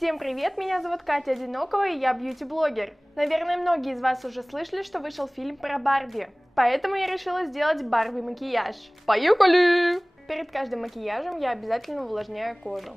Всем привет, меня зовут Катя Одинокова и я бьюти-блогер. Наверное, многие из вас уже слышали, что вышел фильм про Барби, поэтому я решила сделать Барби макияж. Поехали! Перед каждым макияжем я обязательно увлажняю кожу.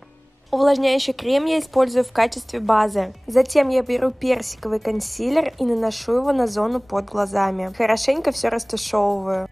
Увлажняющий крем я использую в качестве базы. Затем я беру персиковый консилер и наношу его на зону под глазами. Хорошенько все растушевываю.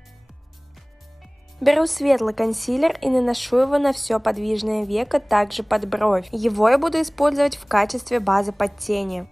Беру светлый консилер и наношу его на все подвижное веко, также под бровь. Его я буду использовать в качестве базы под тени.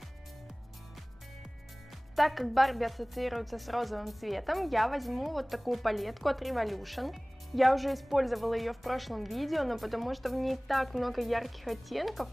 Так как Барби ассоциируется с розовым цветом, я возьму вот такую палетку от Revolution. Я уже использовала ее в прошлом видео, но потому что в ней так много ярких оттенков,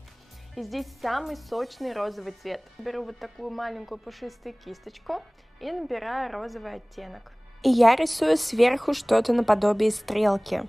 и здесь самый сочный розовый цвет. Беру вот такую маленькую пушистую кисточку и набираю розовый оттенок. И я рисую сверху что-то наподобие стрелки.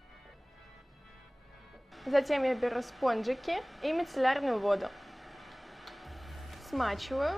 Затем я беру спонжики и мицеллярную воду. Смачиваю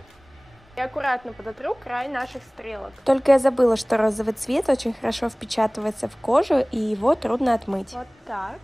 и аккуратно подотру край наших стрелок. Только я забыла, что розовый цвет очень хорошо впечатывается в кожу, и его трудно отмыть. Вот так.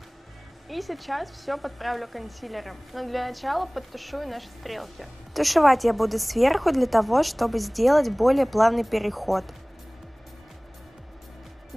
И сейчас все подправлю консилером. Но для начала подтушую наши стрелки. Тушевать я буду сверху для того, чтобы сделать более плавный переход.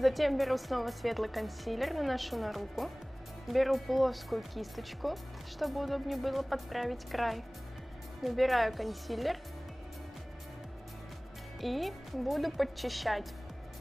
Затем беру снова светлый консилер, наношу на руку. Беру плоскую кисточку, чтобы удобнее было подправить край. Набираю консилер и буду подчищать.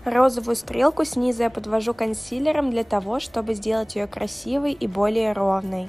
Розовую стрелку снизу я подвожу консилером для того, чтобы сделать ее красивой и более ровной.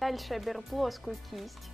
Дальше я беру плоскую кисть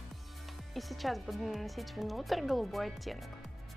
и сейчас буду наносить внутрь голубой оттенок.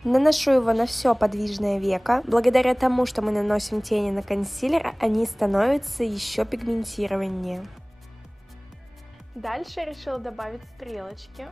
Наношу его на все подвижное веко. Благодаря тому, что мы наносим тени на консилер, они становятся еще пигментированнее. Дальше я решила добавить стрелочки.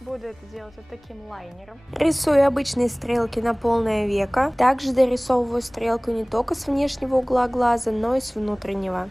Буду это делать вот таким лайнером. Рисую обычные стрелки на полное веко. Также дорисовываю стрелку не только с внешнего угла глаза, но и с внутреннего.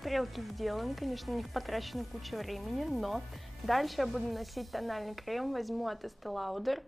Стрелки сделаны, конечно, у них потрачена куча времени, но дальше я буду носить тональный крем, возьму от Estee Lauder.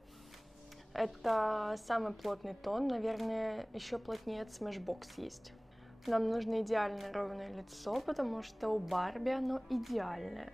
Это самый плотный тон, наверное, еще плотнее от Smashbox есть. Нам нужно идеально ровное лицо, потому что у Барби оно идеальное.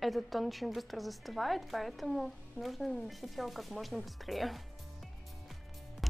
Этот тон очень быстро застывает, поэтому нужно наносить его как можно быстрее.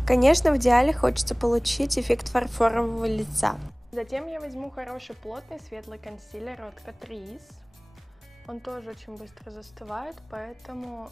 Конечно, в идеале хочется получить эффект фарфорового лица. Затем я возьму хороший плотный светлый консилер от Catrice. Он тоже очень быстро застывает, поэтому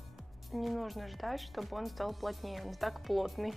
не нужно ждать, чтобы он стал плотнее, он так плотный.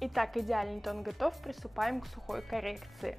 Итак, идеальный тон готов, приступаем к сухой коррекции.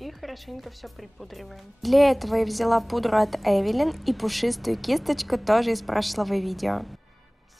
И хорошенько все припудриваем. Для этого я взяла пудру от Эвелин и пушистую кисточку тоже из прошлого видео.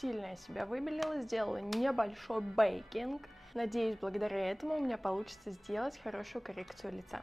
Сильно я себя выбелила, сделала небольшой бейкинг. Надеюсь, благодаря этому у меня получится сделать хорошую коррекцию лица.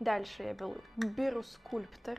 Дальше я беру, скульптор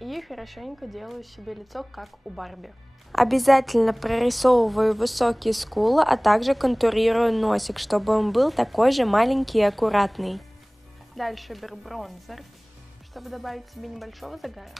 и хорошенько делаю себе лицо, как у Барби. Обязательно прорисовываю высокие скулы, а также контурирую носик, чтобы он был такой же маленький и аккуратный. Дальше беру бронзер, чтобы добавить себе небольшого загара.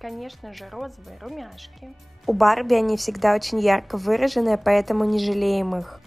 Конечно же, розовые румяшки. У Барби они всегда очень ярко выраженные, поэтому не жалеем их.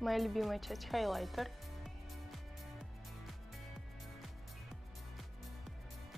Моя любимая часть хайлайтер.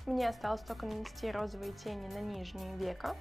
Мне осталось только нанести розовые тени на нижнее веко.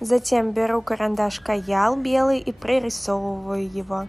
Затем беру карандаш Каял белый и прорисовываю его.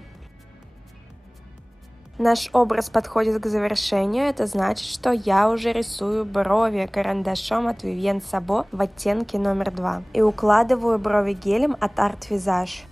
Наш образ подходит к завершению, это значит, что я уже рисую брови карандашом от Vivienne Sabo в оттенке номер 2 и укладываю брови гелем от Art Visage.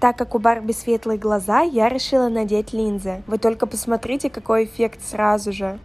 Так как у Барби светлые глаза, я решила надеть линзы. Вы только посмотрите, какой эффект сразу же.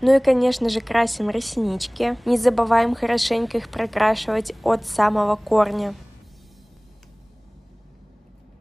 Ну и, конечно же, красим реснички. Не забываем хорошенько их прокрашивать от самого корня.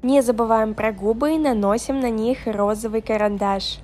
Не забываем про губы и наносим на них розовый карандаш.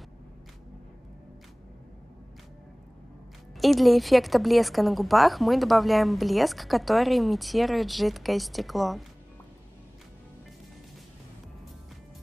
И для эффекта блеска на губах мы добавляем блеск, который имитирует жидкое стекло.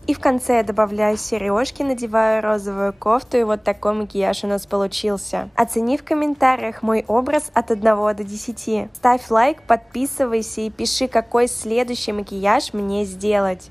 И в конце я добавляю сережки, надеваю розовую кофту, и вот такой макияж у нас получился. Оцени в комментариях мой образ от 1 до 10. Ставь лайк, подписывайся и пиши, какой следующий макияж мне сделать.